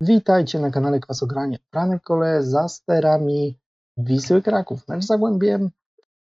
Witajcie na kanale Kwasogranie. Franek Kole za sterami Wisły Kraków. Mecz Zagłębiem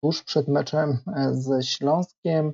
tuż przed meczem e, ze Śląskiem,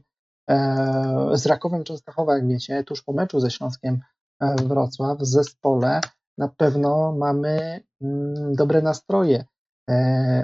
e, z Rakowem Częstochowa, jak wiecie, tuż po meczu ze Śląskiem e, Wrocław w zespole na pewno mamy mm, dobre nastroje.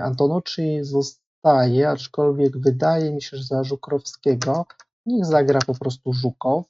Antonucci zostaje, aczkolwiek wydaje mi się, że za Żukrowskiego niech zagra po prostu Żukow.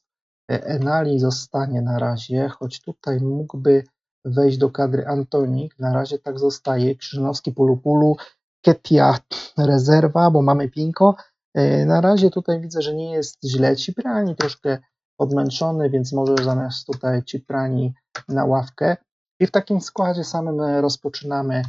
E, Enali zostanie na razie, choć tutaj mógłby wejść do kadry Antonik. Na razie tak zostaje. Krzyżanowski, Pulupulu, Ketia rezerwa, bo mamy Pinko. E, Na razie tutaj widzę, że nie jest źle. Ciprani troszkę podmęczony, więc może zamiast tutaj Ciprani na ławkę. I w takim składzie samym e, rozpoczynamy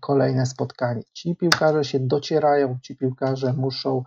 kolejne spotkanie. Ci piłkarze się docierają, ci piłkarze muszą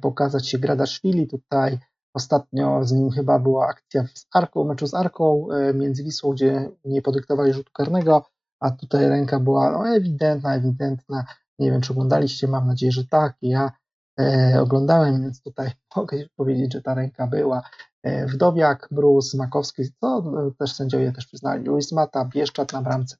pokazać się Gradaszwili tutaj Ostatnio z nim chyba była akcja z Arką, meczu z Arką e, między Wisłą, gdzie nie podyktowali rzutu karnego, a tutaj ręka była no, ewidentna, ewidentna. Nie wiem, czy oglądaliście, mam nadzieję, że tak. Ja e, oglądałem, więc tutaj mogę powiedzieć, że ta ręka była. E, Wdowiak, Brus, Makowski, co e, też sędziowie też przyznali. Luis Mata, Bieszczat na bramce.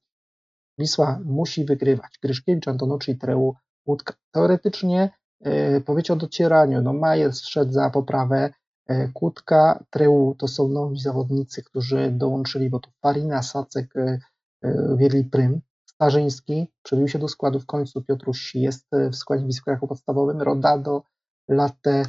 Wisła musi wygrywać. Gryszkiewicz, Antonucci, Treu, Łódka. Teoretycznie e, powiecie o docieraniu. No Majers wszedł za poprawę, E, Kłódka, Treu to są nowi zawodnicy, którzy dołączyli, bo to Farina, Sacek, e, e, Wierli Prym, Starzyński przebił się do składu w końcu, Piotruś jest w składzie Wisły Kraków podstawowym, Rodado, Latte,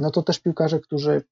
no to też piłkarze, którzy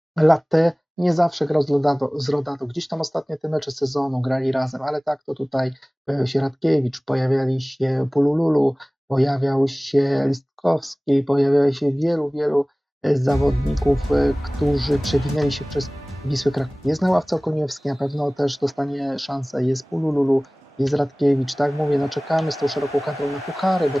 Latte nie zawsze grał z Rodado, z Rodado. Gdzieś tam ostatnie te mecze sezonu grali razem, ale tak to tutaj pojawił się Radkiewicz, pojawiali się Pulululu, pojawiał się Listkowski, pojawiało się wielu, wielu zawodników, e, którzy przewinęli się przez Wisły Kraków. Jest na ławce Okoniewski, na pewno też dostanie szansę, jest Pulululu, jest Radkiewicz, tak mówię, no czekamy z tą szeroką kadrą na puchary, bo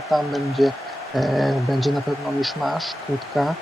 tam będzie, e, będzie na pewno miszmasz, kłódka,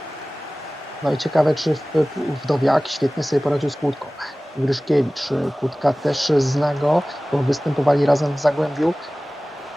no i ciekawe, czy Wdowiak świetnie sobie poradził z Kłódką. Gryszkiewicz, y, Kłódka też zna go, bo występowali razem w Zagłębiu.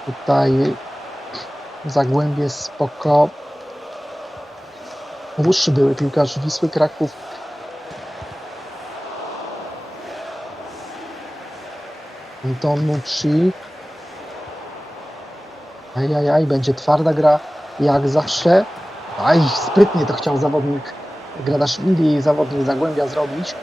Tutaj Zagłębie spoko. Dłuższy były piłkarz Wisły Kraków. Antonucci. Ajajaj, będzie twarda gra, jak zawsze. Aj, sprytnie to chciał zawodnik Gradaszwili, zawodnik Zagłębia zrobić.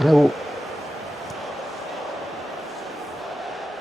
Reu.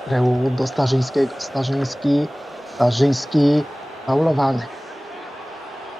Reu do Starzyńskiego. Starzyński, Starzyński, faulowany.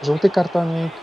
Żółty kartonik.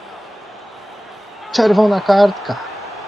Czerwona kartka.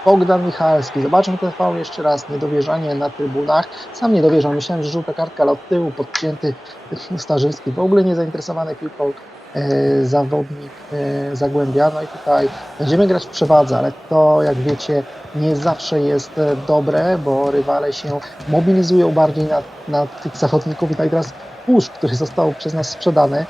Bogdan Michalski. Zobaczmy ten faul jeszcze raz. Niedowierzanie na trybunach. Sam nie dowierzał. Myślałem, że żółta kartka, ale od tyłu podcięty Starzyński. W ogóle nie zainteresowany piłką e, zawodnik e, Zagłębia. No i tutaj będziemy grać w przewadze, ale to jak wiecie nie zawsze jest e, dobre, bo rywale się mobilizują bardziej na, na tych zawodników. I tak teraz Pusz, który został przez nas sprzedany,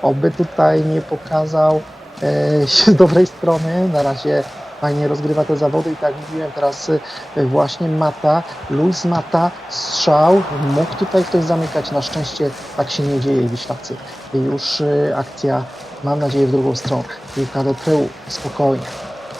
oby tutaj nie pokazał z dobrej strony. Na razie fajnie rozgrywa te zawody i tak mówiłem teraz e, właśnie Mata, Luis Mata, strzał, mógł tutaj ktoś zamykać, na szczęście tak się nie dzieje Wiślacy. Już e, akcja, mam nadzieję, w drugą stronę. Piłka do tyłu, spokojnie.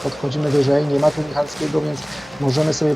Podchodzimy wyżej, nie ma tu Michalskiego, więc możemy sobie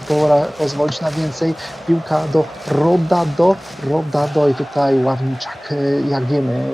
pozwolić na więcej. Piłka do Rodado, Rodado i tutaj Ławniczak. E, Jak wiemy,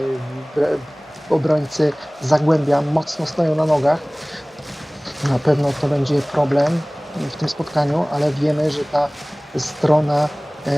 obrońcy Zagłębia mocno stoją na nogach. Na pewno to będzie problem w tym spotkaniu, ale wiemy, że ta strona e,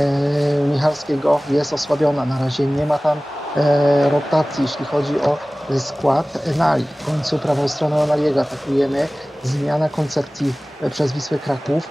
Michalskiego jest osłabiona. Na razie nie ma tam e, rotacji, jeśli chodzi o skład Enali. W końcu prawą stroną Enaliego atakujemy. Zmiana koncepcji e, przez Wisłę Kraków.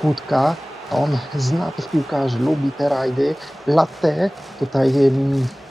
Kłódka, on zna tych piłkarzy, lubi te rajdy. Latte, tutaj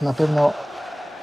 na pewno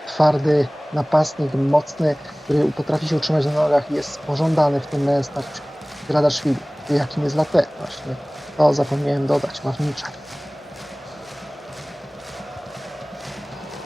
twardy napastnik, mocny, który potrafi się utrzymać na nogach, jest pożądany w tym starciu. Gradaszwili, jakim jest Latte właśnie. To zapomniałem dodać, Ławniczak.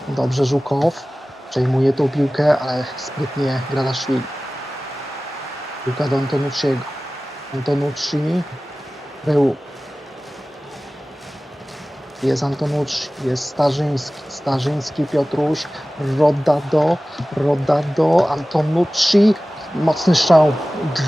Dobrze Żukow, przejmuje tą piłkę, ale sprytnie Gradaszwili. Piłka do Antonucciego. Antonucci, był. Jest Antonucci, jest Starzyński, Starzyński, Piotruś, Rodado, Rodado, Antonucci, mocny strzał,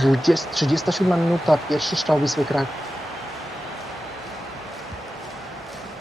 20, 37 minuta, pierwszy strzał Wisły Kraków.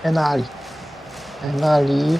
Enali. Enali.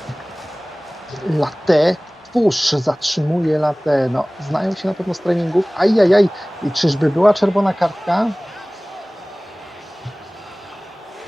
Latte. Twórz zatrzymuje Latte. No, znają się na pewno z treningów. Ajajaj. I czyżby była czerwona kartka?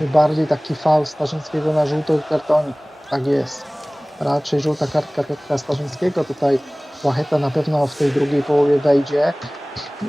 Bardziej taki fał Starzyńskiego na żółto kartonik? Tak jest. Raczej żółta kartka Piotra Starzyńskiego. Tutaj Łacheta na pewno w tej drugiej połowie wejdzie.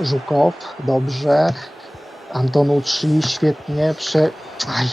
Żukow, dobrze. Antonucci, świetnie. Prze... Aj,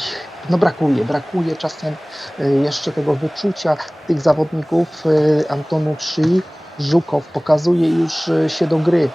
no brakuje, brakuje czasem y, jeszcze tego wyczucia tych zawodników. Y, Antonucci, Żukow pokazuje już y, się do gry.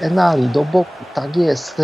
Enali do boku, tak jest.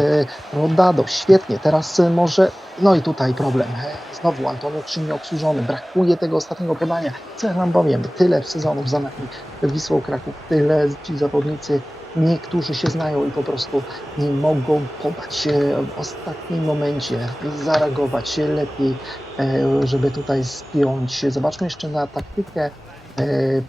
Rodado, świetnie. Teraz może... No i tutaj problem. Znowu Antonucci nieobsłużony. Brakuje tego ostatniego podania. Co ja wam powiem? Tyle sezonów za nami Wisłą Kraków, tyle ci zawodnicy niektórzy się znają i po prostu nie mogą podać e, w ostatnim momencie, zareagować lepiej, e, żeby tutaj spiąć. Zobaczmy jeszcze na taktykę. E,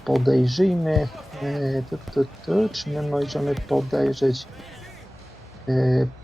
Podejrzyjmy, czy my możemy podejrzeć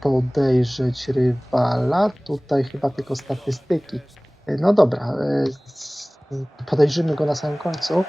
podejrzeć rywala. Tutaj chyba tylko statystyki. E, No dobra, s- podejrzymy go na samym końcu.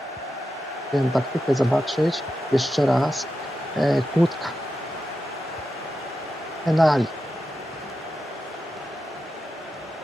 Chciałem taktykę zobaczyć. Jeszcze raz. Kłódka. Enali.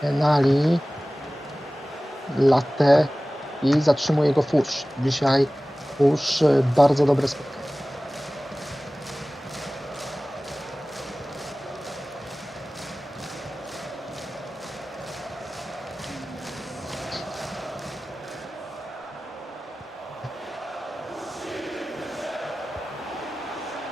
Enali. Latte. I zatrzymuje go Fusz. Dzisiaj Fusz bardzo dobre spotkanie.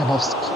Grabowski.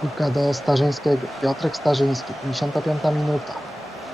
Piłka do Starzyńskiego. Piotrek Starzyński, 55 minuta.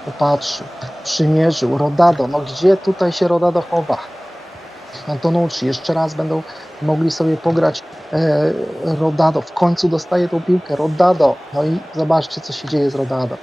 Popatrzył, przymierzył. Rodado, no gdzie tutaj się Rodado chowa? Antonucci, jeszcze raz będą mogli sobie pograć e, Rodado. W końcu dostaje tą piłkę. Rodado. No i zobaczcie, co się dzieje z Rodado.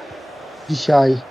Dzisiaj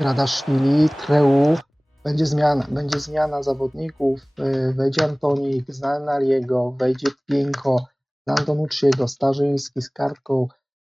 Radaszwili, Treu. Będzie zmiana, będzie zmiana zawodników. y, Wejdzie Antonik, Znanaliego, wejdzie Pieńko, Antonucciego, Starzyński z kartką,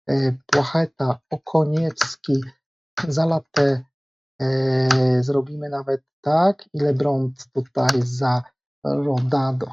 y, Płacheta, Okoniecki, Zalatę. y, Zrobimy nawet tak i Lebront tutaj za Rodado.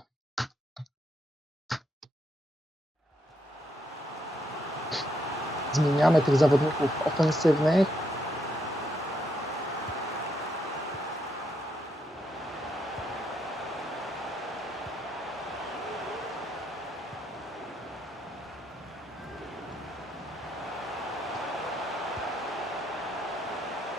Zmieniamy tych zawodników ofensywnych.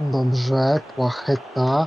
Dobrze, Płacheta,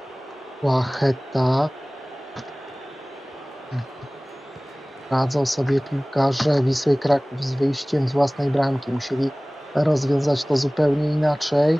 Płacheta. Radzą sobie piłkarze Wisły Kraków z wyjściem z własnej bramki. Musieli rozwiązać to zupełnie inaczej.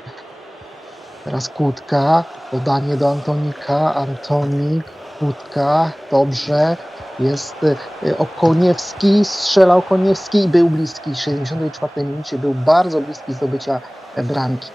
Teraz Kłódka, podanie do Antonika, Antonik, Kłódka, dobrze. Jest y, Okoniewski, strzelał Okoniewski i był bliski. W 64 minucie był bardzo bliski zdobycia bramki.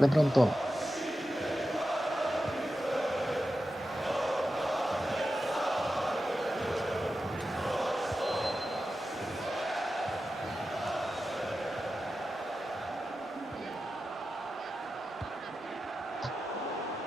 Lebrontowi.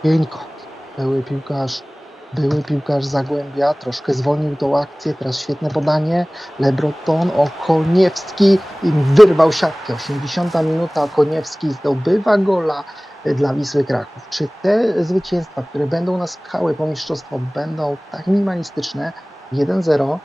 Pieńko, były piłkarz, były piłkarz Zagłębia, troszkę zwolnił tą akcję, teraz świetne podanie, Lebroton, Okoniewski i wyrwał siatkę, 80 minuta, Okoniewski zdobywa gola y, dla Wisły Kraków. Czy te zwycięstwa, które będą nas pchały po mistrzostwo, będą tak minimalistyczne, 1-0,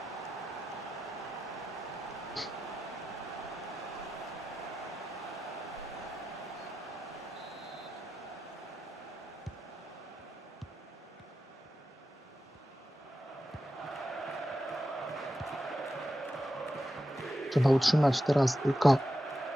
Trzeba utrzymać teraz tylko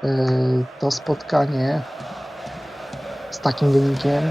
y, to spotkanie z takim wynikiem.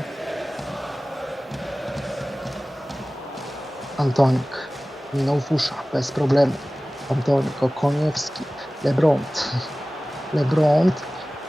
Antonik minął Fusza bez problemu. Antonik, Okoniewski, Lebront. Lebront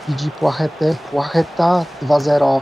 widzi Płachetę, Płacheta 2-0.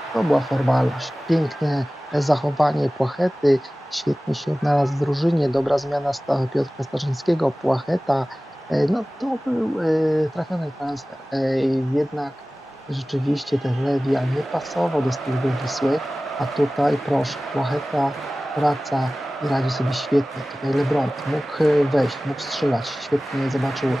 To była formalność. Piękne zachowanie Płachety, świetnie się odnalazł w drużynie, dobra zmiana Piotrka Starzyńskiego, Płacheta. E, No to był e, trafiony transfer. E, jednak rzeczywiście ten Lewia nie pasował do stylu Wisły, a tutaj proszę, Płacheta wraca i radzi sobie świetnie. Tutaj LeBron mógł wejść, mógł strzelać, świetnie zobaczył,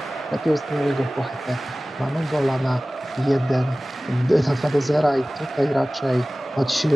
lepiej ustanowił go Płachetę. Mamy gola na 1, na 2 do 0 i tutaj raczej, choć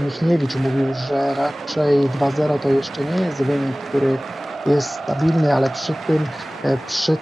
Michniewicz mówił, że raczej 2-0 to jeszcze nie jest wynik, który jest stabilny, ale przy tym, e, przy,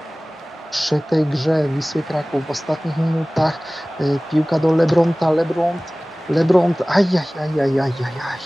przy tej grze Wisły Kraków w ostatnich minutach e, piłka do Lebronta, Lebront, Lebront, ajajajajajajaj,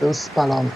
był spalony.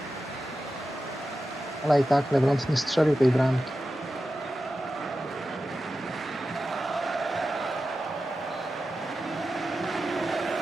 Ale i tak Lebront nie strzelił tej bramki.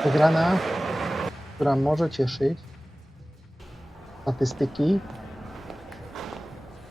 Wygrana, która może cieszyć. Statystyki.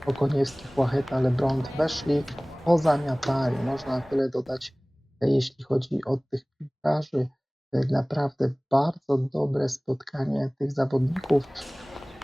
Okoniewski, Płacheta, Lebront weszli, pozamiatali. Można tyle dodać, e, jeśli chodzi o tych piłkarzy. E, Naprawdę bardzo dobre spotkanie tych zawodników.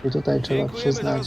I tutaj trzeba przyznać,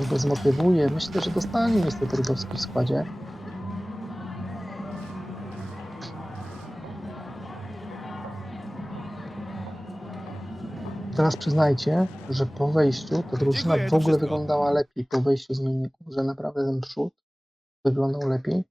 że go zmotywuje. Myślę, że dostanie niestety Rudowski w składzie. Teraz przyznajcie, że po wejściu ta drużyna Dziękuję, w to ogóle wszystko. wyglądała lepiej po wejściu zmienników, że naprawdę ten przód wyglądał lepiej.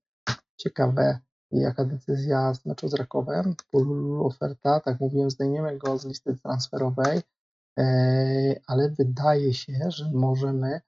Ciekawe, jaka decyzja z meczu z Rakowem. Oferta, tak mówiłem, zdejmiemy go z listy transferowej, Eee, ale wydaje się, że możemy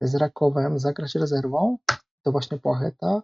z Rakowem zagrać rezerwą, to właśnie Płacheta,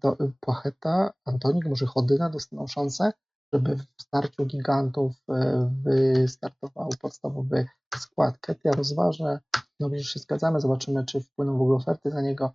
to Płacheta, Antonik, może Chodyna dostaną szansę, żeby w starciu gigantów e, wystartował podstawowy skład. Ketia rozważę, no już się zgadzamy, zobaczymy, czy wpłyną w ogóle oferty za niego.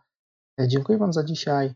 E, Dziękuję Wam za dzisiaj.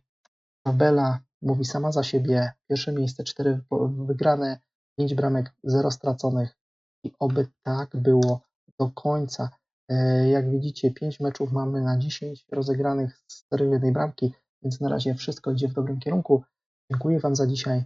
Tabela mówi sama za siebie. Pierwsze miejsce, cztery wygrane, pięć bramek, zero straconych i oby tak było do końca. E, Jak widzicie, 5 meczów mamy na 10 rozegranych z 4 jednej bramki, więc na razie wszystko idzie w dobrym kierunku. Dziękuję Wam za dzisiaj.